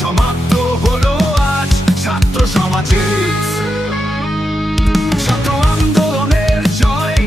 সমাপ্ত হলো আজ। ছাত্র সমাজে ছাত্র আন্দোলনের জয়।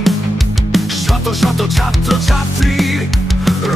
শত শত ছাত্র ছাত্রীর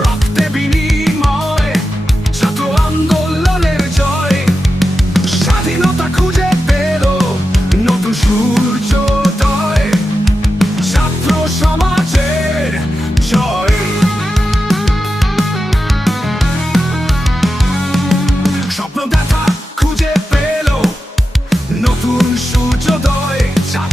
রক্তে বিনিয়োগ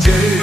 ছাত্র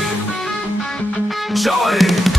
সমাজের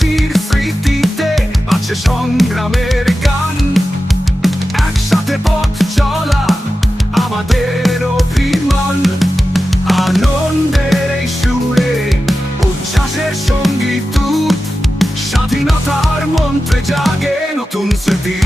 মাটির স্মৃতিতে আছে সংগ্রামের গান একসাথে পথ চলা আমাদের অভিমান আনন্দের এই সুরে উচ্ছ্বাসের সংগীত স্বাধীনতার মন্ত্রে জাগে নতুন স্মৃতি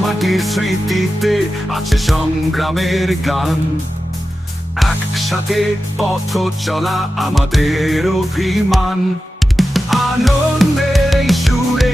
মাটির স্মৃতিতে আছে সংগ্রামের গান। একসাথে পথ চলা আমাদের অভিমান। আনন্দের সুরে